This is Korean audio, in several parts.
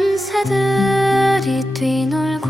산새들이 뛰놀고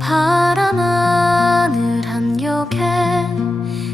바람 하늘한 역에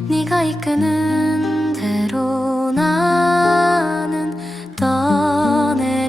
네가 이끄는 대로 나는 떠내려가네.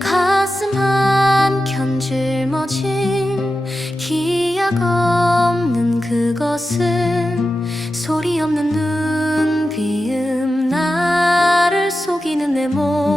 가슴 한켠 짊어진 기약 없는 그것은 소리 없는 눈 비음 나를 속이는 내목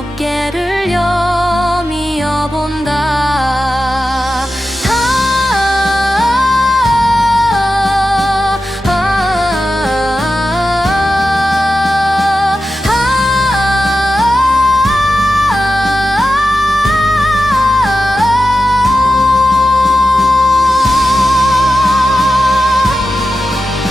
어깨를 본다